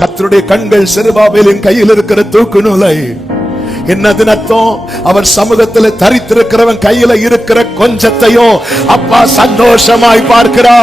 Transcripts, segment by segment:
கத்தருடைய கண்கள் செருபாபேலின் கையில் இருக்கிற தூக்கு நூலை. என்னது அர்த்தம் அவர் சமூகத்தில் தரித்திருக்கிறவன் கையில இருக்கிற கொஞ்சத்தையும் அப்பா சந்தோஷமாய் பார்க்கிறா.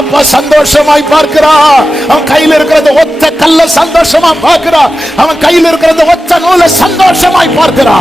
அப்பா சந்தோஷமாய் பார்க்கிறா. அவன் கையில இருக்கிறத ஒத்த கல்ல சந்தோஷமா பார்க்கிறா. அவன் கையில இருக்கிறத ஒத்த நூலை சந்தோஷமாய் பார்க்கிறா.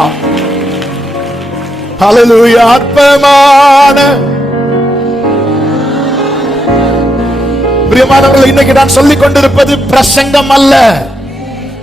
ஹalleluya அற்பமான பிரியமானவர்கள் இன்னைக்கு நான் சொல்லிக் கொண்டிருப்பது பிரசங்கம் அல்ல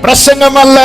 பிரசங்கம் அல்ல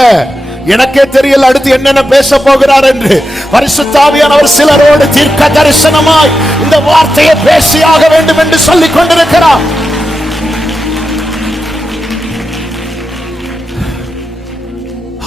எனக்கே தெரியல அடுத்து என்னென்ன பேச போகிறார் என்று. பரிசுத்தாவியானவர் சிலரோடு தீர்க்க தரிசனமாய் இந்த வார்த்தையை பேசியாக வேண்டும் என்று சொல்லிக் கொண்டிருக்கிறார்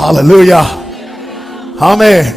ஹalleluya ஆமென்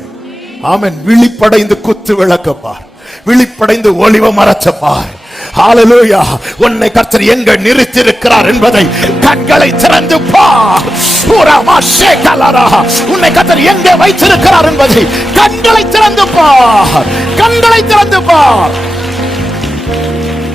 ஆமென் விழிப்படைந்து குத்து விளக்கப்பார். விழிப்படைந்து ஒளிவ மரச்சப்பார் ஹalleluya உன்னை கர்த்தர் எங்க நிறுத்தியிருக்கிறார் என்பதை கண்களை திறந்து பார் பூராமா கலரா. உன்னை கர்த்தர் எங்க வைத்திருக்கிறார் என்பதை கண்களை திறந்து பார் கண்களை திறந்து பார்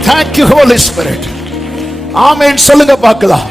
thank you holy spirit. ஆமென். சொல்லுங்க பார்க்கலாம்.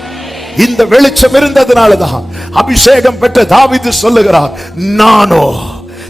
இந்த வெளிச்சம் இருந்ததுனாலதான் அபிஷேகம் பெற்ற தாவிது சொல்லுகிறார் நானோ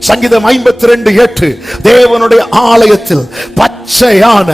சங்கீதம் ஐம்பத்தி ரெண்டு எட்டு தேவனுடைய ஆலயத்தில் பச்சையான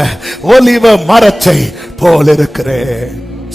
ஒலிவ மரத்தை போல இருக்கிறேன்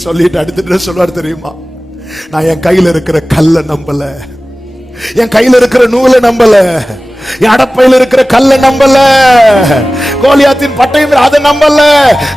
சொல்லிட்டு அடுத்துட்டு சொல்வார் தெரியுமா? நான் என் கையில் இருக்கிற கல்லை நம்பல. என் கையில் இருக்கிற நூலை நம்பல. அடப்பையில் இருக்கிற கல்ல நம்பல. கோலியாத்தின் பட்டயம் அதை நம்பல.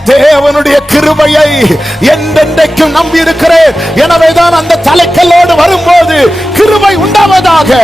தேவனுடைய கிருபையை என்றென்றைக்கும் நம்பி இருக்கிறேன். எனவேதான் அந்த தலைக்கல்லோடு வரும்போது கிருபை உண்டாவதாக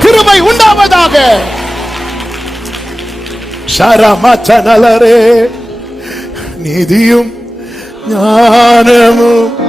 கிருபை உண்டாவதாக. சரமச்சனலரே நீதியும் ஞானமும்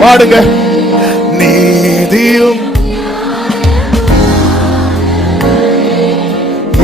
பாடுங்க. நீதியும்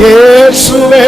இயேசுவே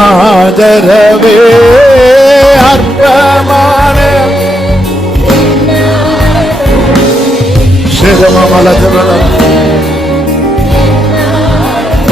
ஆதரவே அற்பமான.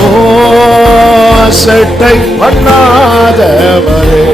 ஓ செட்டை பண்ணாதவரே.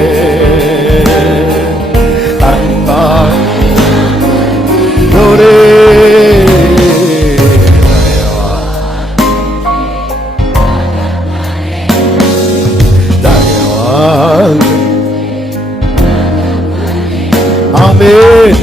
ஆமே.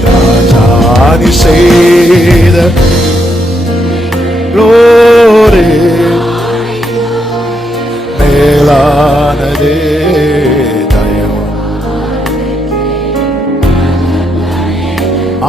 ராஜானி செய்த glory மேலானதே தயவு.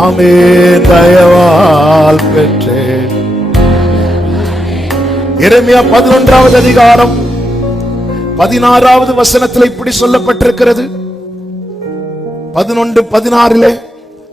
ஆமே தயவால் பெற்றேன் இறைமையா பதினொன்றாவது அதிகாரம் பதினாறாவது வசனத்தில் இப்படி சொல்லப்பட்டிருக்கிறது. பதினொன்று பதினாறிலே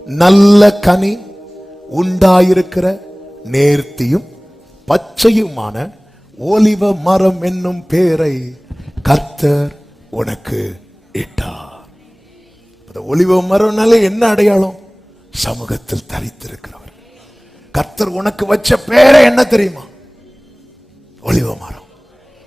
நல்ல கனி உண்டாயிருக்கிற நேர்த்தியும் பச்சையுமான ஒலிவ மரம் என்னும் பேரை கர்த்தர் உனக்கு இட்டார். ஒலிவ மரம்னாலே என்ன அடையாளம்? சமூகத்தில் தரித்திருக்கிறவர். கர்த்தர் உனக்கு வச்ச பேரை என்ன தெரியுமா? ஒலிவ மரம்.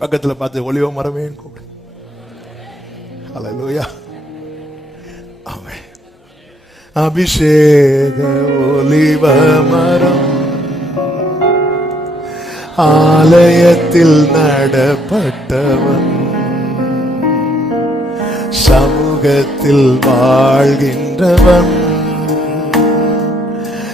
பக்கத்துல பார்த்து ஒலிவ மரமே கூப்பிடு. அலலூயா ஆமென். அபிஷேக ஒலிவ மரம் ஆலயத்தில் நடப்பட்டவன். சமூகத்தில் வாழ்கின்றவன்.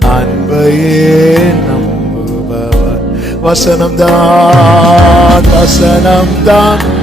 அன்பையே நம்புபவன். வசனம்தான் வசனம்தான்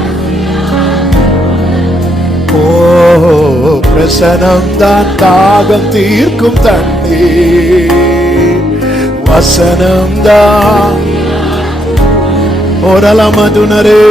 பிரசனம்தான் தாகம் தீர்க்கும் தண்ணீர். வசனம்தான் ஓரலமதுனரே.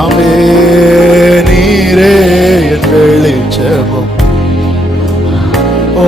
ஆமே நீரே என் வெளிச்சமும். ஓ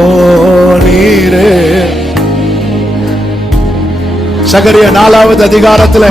நீரே. சகரிய நாலாவது அதிகாரத்துல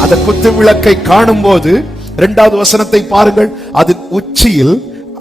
அந்த குத்து விளக்கை காணும் போது இரண்டாவது வசனத்தை பாருங்கள். அதன் உச்சியில்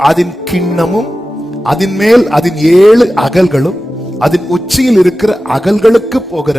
அதன் கிண்ணமும் அதன் மேல் அதன் ஏழு அகல்களும் அதன் உச்சியில் இருக்கிற அகல்களுக்கு போகிற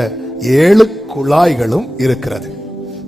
ஏழு குழாய்களும் இருக்கிறது.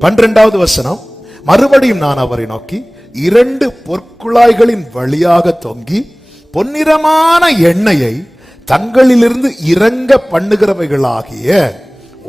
பன்னிரெண்டாவது வசனம் மறுபடியும் நான் அவரை நோக்கி இரண்டு பொற்குழாய்களின் வழியாக தொங்கி பொன்னிறமான எண்ணெயை தங்களிலிருந்து இறங்க பண்ணுகிறவைகளாகிய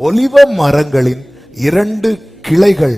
ஒலிவ மரங்களின் இரண்டு கிளைகள்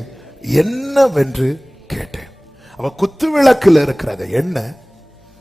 என்னவென்று கேட்டேன். அவ குத்து விளக்குல இருக்கிறத எண்ணெய்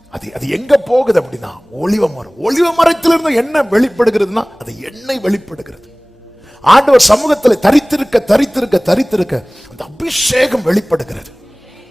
அது அது எங்க போகுது அப்படின்னா ஒளிவ மரம் ஒளிவ மரத்திலிருந்து என்ன வெளிப்படுகிறதுனா அது எண்ணெய் வெளிப்படுகிறது. ஆண்டவர் சமூகத்தில் தரித்திருக்க தரித்திருக்க தரித்திருக்க அந்த அபிஷேகம் வெளிப்படுகிறது.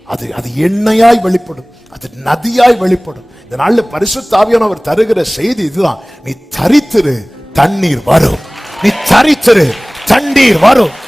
அது அது எண்ணெயாய் வெளிப்படும் அது நதியாய் வெளிப்படும். இந்த நாள்ல பரிசுத்த அவர் தருகிற செய்தி இதுதான். நீ தரித்திரு தண்ணீர் வரும். நீ தரித்திரு தண்ணீர் வரும்.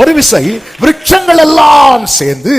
ஒரு விசை விருட்சங்கள் எல்லாம் சேர்ந்து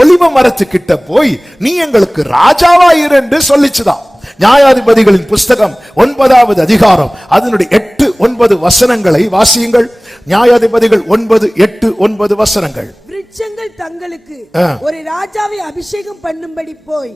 ஒலிவ மரத்துக்கிட்ட போய் நீ எங்களுக்கு ராஜாவாயிரு என்று சொல்லிச்சுதான். நியாயாதிபதிகளின் புஸ்தகம் ஒன்பதாவது அதிகாரம் அதனுடைய எட்டு ஒன்பது வசனங்களை வாசியுங்கள். நியாயாதிபதிகள் ஒன்பது எட்டு ஒன்பது வசனங்கள். விருட்சங்கள் தங்களுக்கு. ஒரு ராஜாவை அபிஷேகம் பண்ணும்படி போய்.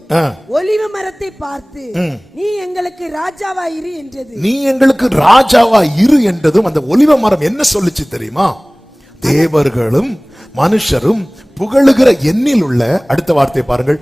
ஒலிவ மரத்தை பார்த்து நீ எங்களுக்கு ராஜாவாயிரு என்றது. நீ எங்களுக்கு ராஜாவா இரு என்றதும் அந்த ஒலிவ மரம் என்ன சொல்லுச்சு தெரியுமா? தேவர்களும் மனுஷரும் புகழுகிற எண்ணில் உள்ள அடுத்த வார்த்தை பாருங்கள்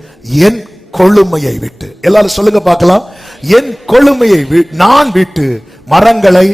என் கொழுமையை விட்டு. எல்லாரும் சொல்லுங்க பார்க்கலாம். என் கொழுமையை நான் விட்டு மரங்களை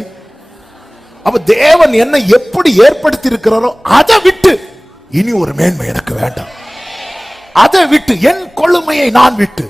அப்ப தேவன் என்ன எப்படி ஏற்படுத்தி இருக்கிறாரோ அதை விட்டு. இனி ஒரு மேன்மை எனக்கு வேண்டாம். அதை விட்டு என் கொழுமையை நான் விட்டு.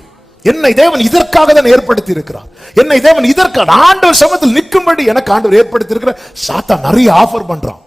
என்னை தேவன் இதற்காக தான் ஏற்படுத்தி இருக்கிறார் என்னை தேவன் இதற்காக ஆண்டவர் சமத்தில் நிற்கும்படி எனக்கு ஆண்டவர் ஏற்படுத்தி இருக்கிற சாத்தா நிறைய ஆஃபர் பண்றான்.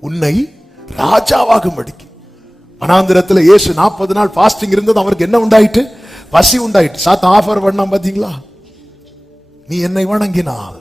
உன்னை ராஜாவாகும்படிக்கு வனாந்திரத்துல இயேசு நாற்பது நாள் ஃபாஸ்டிங் இருந்தது அவருக்கு என்ன உண்டாயிட்டு? பசி உண்டாயிட்டு. சாத்தா ஆஃபர் பண்ணான் பார்த்தீங்களா நீ என்னை வணங்கினால்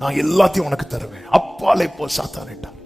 நான் எல்லாத்தையும் உனக்கு தருவேன். அப்பாலே போ சாத்தானிட்டார்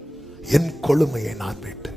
என் கொழுமையை நான் விட்டு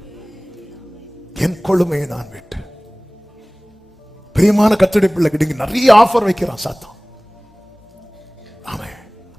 என் கொழுமையை நான் விட்டு பிரியமான கத்தடி பிள்ளை கிட்ட நிறைய ஆஃபர் வைக்கிறான் சாத்தான். ஆமே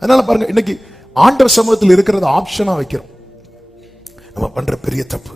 அதனால பாருங்க இன்னைக்கு ஆண்டவர் சமூகத்தில் இருக்கிறத ஆப்ஷனா வைக்கிறோம். நம்ம பண்ற பெரிய தப்பு.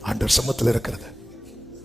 ஆண்டவர் சமத்தில் இருக்கிறது.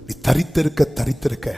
நீ தரித்திருக்க தரித்திருக்க.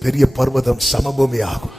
பெரிய பர்வதம் சமபூமி ஆகும்.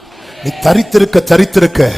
நீ தரித்திருக்க தரித்திருக்க.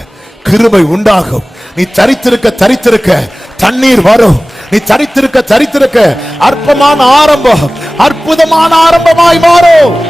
கிருமை உண்டாகும். நீ தரித்திருக்க தரித்திருக்க. தண்ணீர் வரும். நீ தரித்திருக்க தரித்திருக்க. அற்பமான ஆரம்பம். அற்புதமான ஆரம்பமாய் மாறும்.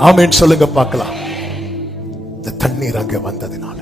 ஆமேன். சொல்லுங்க பார்க்கலாம். இந்த தண்ணீர் அங்கே வந்ததினால.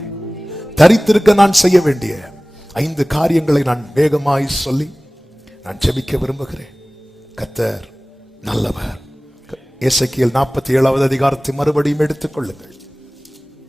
தரித்திருக்க நான் செய்ய வேண்டிய ஐந்து காரியங்களை நான் வேகமாய் சொல்லி நான் ஜெபிக்க விரும்புகிறேன். கத்தர் நல்லவர். எசக்கியல் நாற்பத்தி ஏழாவது அதிகாரத்தை மறுபடியும் எடுத்துக் கொள்ளுங்கள்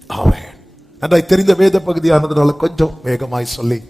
ஆமென். நன்றாய் தெரிந்த வேத பகுதியானதுனால கொஞ்சம் வேகமாய் சொல்லி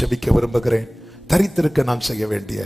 ஜெபிக்க விரும்புகிறேன். தரித்திருக்க நான் செய்ய வேண்டிய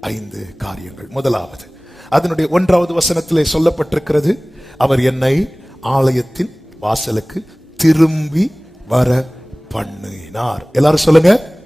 ஐந்து காரியங்கள். முதலாவது அதனுடைய ஒன்றாவது வசனத்திலே சொல்லப்பட்டிருக்கிறது அவர் என்னை ஆலயத்தின் வாசலுக்கு திரும்பி வர பண்ணினார். எல்லாரும் சொல்லுங்க.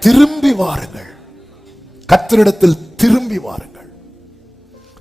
திரும்பி வாருங்கள். கத்தரிடத்தில் திரும்பி வாருங்கள்.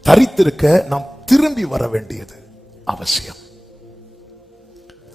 தரித்திருக்க நாம் திரும்பி வர வேண்டியது அவசியம்.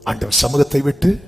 ஆண்டவர் சமூகத்தை விட்டு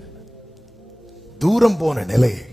தூரம் போன நிலையை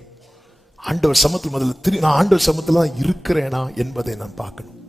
ஆண்டவர் சமூகத்தில் முதல்ல திரு நான் ஆண்டவர் சமூகத்தில் தான் இருக்கிறேனா என்பதை நான் பார்க்கணும்.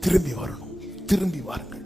திரும்பி வரணும். திரும்பி வாருங்கள்.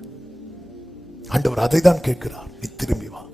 ஆண்டவர் அதை தான் கேட்கிறார். நீ திரும்பி வா.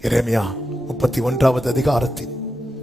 இறைமையா முப்பத்தி ஒன்றாவது அதிகாரத்தின்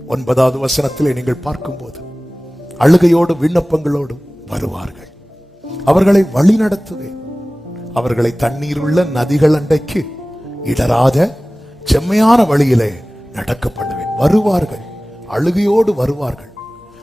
ஒன்பதாவது வசனத்திலே நீங்கள் பார்க்கும்போது அழுகையோடும் விண்ணப்பங்களோடும் வருவார்கள். அவர்களை வழி நடத்துவேன். அவர்களை தண்ணீர் உள்ள நதிகள் அண்டைக்கு இடராத செம்மையான வழியிலே நடக்க பண்ணுவேன். வருவார்கள். அழுகையோடு வருவார்கள்.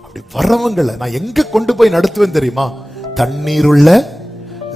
அப்படி வரவங்களை நான் எங்க கொண்டு போய் நடத்துவேன் தெரியுமா? தண்ணீருள்ள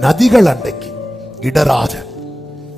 நதிகள் அண்டைக்கு இடராத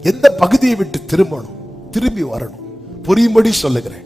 எந்த பகுதியை விட்டு திரும்பணும்? திரும்பி வரணும். புரியும்படி சொல்லுகிறேன்.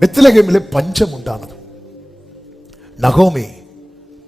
பெத்லகேமிலே பஞ்சம் உண்டானது. நகோமி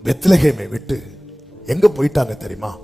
பெத்லகேமை விட்டு எங்க போயிட்டாங்க தெரியுமா?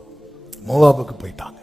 மோவாபுக்கு போயிட்டாங்க.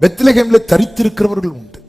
பெத்லகேம்ல தரித்திருக்கிறவர்கள் உண்டு.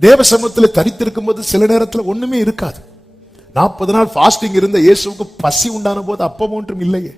தேவ சமூகத்தில் தரித்திருக்கும் போது சில நேரத்தில் ஒண்ணுமே இருக்காது. நாற்பது நாள் ஃபாஸ்டிங் இருந்த இயேசுவுக்கு பசி உண்டான போது அப்பம் ஒன்றும் இல்லையே.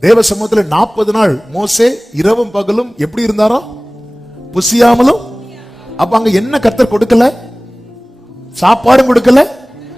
தேவ சமூகத்தில் நாற்பது நாள் மோசே இரவும் பகலும் எப்படி இருந்தாரோ? புசியாமலும் அப்ப அங்க என்ன கத்தர் கொடுக்கல? சாப்பாடும் கொடுக்கல?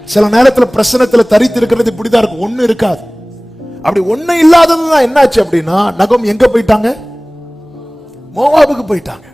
சில நேரத்துல பிரசனத்துல தரித்து இருக்கிறது இப்படிதான் இருக்கும். ஒண்ணு இருக்காது. அப்படி ஒண்ணு இல்லாததுதான் என்னாச்சு அப்படின்னா நகம் எங்க போயிட்டாங்க? மோவாபுக்கு போயிட்டாங்க.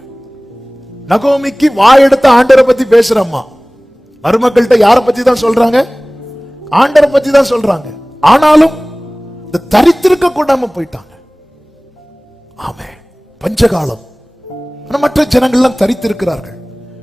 நகோமிக்கு வாயெடுத்த ஆண்டரை பத்தி பேசுறம்மா. மருமக்கள்கிட்ட யாரை பத்தி தான் சொல்றாங்க? ஆண்டரை பத்தி தான் சொல்றாங்க. ஆனாலும் இந்த தரித்திருக்க கூடாம போயிட்டாங்க. ஆமே பஞ்சகாலம். ஆனா மற்ற ஜனங்கள்லாம் தரித்திருக்கிறார்கள்.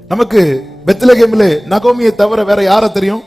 நமக்கு பெத்லகேமிலே நகோமியை தவிர வேற யாரை தெரியும்?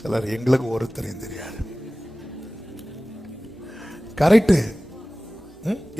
சிலர் எங்களுக்கு ஒருத்தரையும் தெரியாது. கரெக்ட்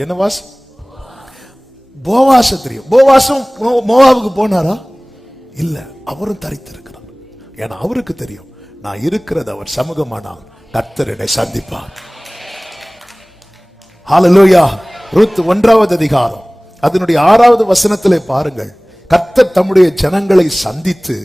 என்ன வாஸ் போவாச தெரியும். போவாசும் மோவாவுக்கு போனாரா? இல்ல அவரும் தரித்திருக்கிறார். ஏன்னா அவருக்கு தெரியும். நான் இருக்கிறது அவர் சமூகமானால் கர்த்தர் சந்திப்பார். ஹாலலூயா ரூத் ஒன்றாவது அதிகாரம். அதனுடைய ஆறாவது வசனத்திலே பாருங்கள். கர்த்தர் தம்முடைய ஜனங்களை சந்தித்து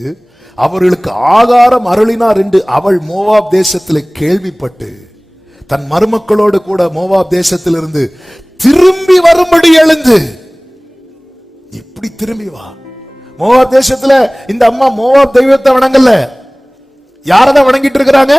அவர்களுக்கு ஆகாரம் அருளினார் என்று அவள் மோவாப் தேசத்திலே கேள்விப்பட்டு தன் மருமக்களோடு கூட மோவாப் தேசத்திலிருந்து திரும்பி வரும்படி எழுந்து இப்படி திரும்பி வா. மோவாப் தேசத்துல இந்த அம்மா மோவாப் தெய்வத்தை வணங்கல. யாரதான் வணங்கிட்டு இருக்கிறாங்க?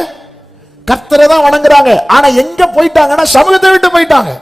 கர்த்தரை தான் வணங்குறாங்க. ஆனா எங்க போயிட்டாங்கன்னா சமூகத்தை விட்டு போயிட்டாங்க.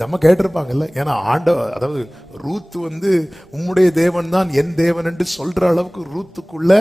நம்ம கேட்டிருப்பாங்கல்ல ஏன்னா ஆண்ட அதாவது ரூத் வந்து உம்முடைய தேவன் தான் என் தேவன் என்று சொல்ற அளவுக்கு ரூத்துக்குள்ள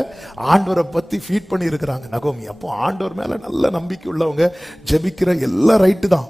ஆண்டவரை பத்தி ஃபீட் பண்ணி இருக்கிறாங்க நகோமி அப்போ ஆண்டவர் மேல நல்ல நம்பிக்கை உள்ளவங்க ஜெபிக்கிற எல்லாம் ரைட்டு தான்.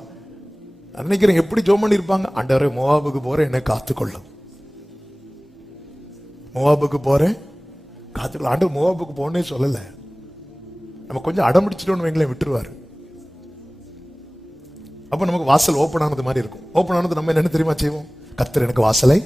நினைக்கிறேன் எப்படி ஜோம் பண்ணியிருப்பாங்க? ஆண்டவரே மோவாபுக்கு போறேன் என்னை காத்துக்கொள்ளும் மோவாபுக்கு போறேன் காத்துக்கொள்ள. ஆண்டவர் மோவாபுக்கு போனே சொல்லலை. நம்ம கொஞ்சம் அடம் பிடிச்சிட்டோம்னு வைங்களேன் விட்டுருவாரு. நமக்கு வாசல் ஓப்பன் ஆனது மாதிரி இருக்கும். ஓப்பன் ஆனது நம்ம என்ன தெரியுமா செய்வோம்? கத்தர் எனக்கு வாசலை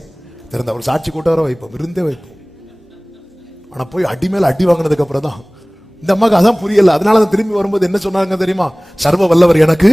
திறந்த ஒரு சாட்சி கூட்டாரோ வைப்போம் விருந்தே வைப்போம். ஆனால் போய் அடி மேலே அடி வாங்கினதுக்கு அப்புறம் தான். இந்த அம்மாவுக்கு அதான் புரியல. அதனால தான் திரும்பி வரும்போது என்ன சொன்னாங்க தெரியுமா? சர்வ வல்லவர் எனக்கு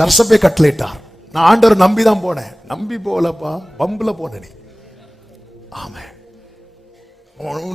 கர்சப்பே கட்டளையிட்டார். நான் ஆண்டவர் நம்பி தான் போனேன். நம்பி போகலப்பா பம்பில் போனேன். நீ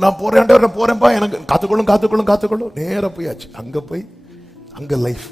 நான் போறேன் நான் போறேன்ப்பா எனக்கு காத்துக்கொள்ளும் காத்துக்கொள்ளும் காத்துக்கொள்ளும். நேரா போயாச்சு அங்க போய் அங்க லைஃப்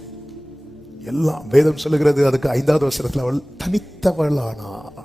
எல்லாம் வேதம் சொல்லுகிறது அதுக்கு ஐந்தாவது வருஷத்தில் அவள் தனித்தவளானாள்.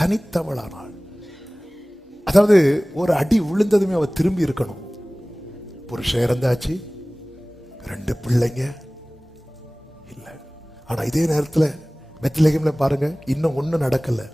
தனித்தவளானாள். அதாவது ஒரு அடி விழுந்ததுமே அவள் திரும்பி இருக்கணும். புருஷன் இறந்தாச்சு. ரெண்டு பிள்ளைங்க. இல்லை. ஆனால் இதே நேரத்தில் பெத்லகேம்ல பாருங்கள் இன்னும் ஒன்றும் நடக்கலை.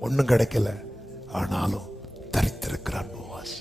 ஒன்றும் கிடைக்கல. ஆனாலும் தரித்திருக்கிறான் போவாஸ்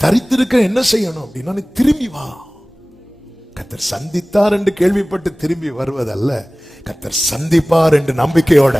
தரித்திருக்க என்ன செய்யணும் அப்படின்னா நீ திரும்பி வா. கத்தர் சந்தித்தார் என்று கேள்விப்பட்டு திரும்பி வருவதல்ல கத்தர் சந்திப்பார் என்று நம்பிக்கையோட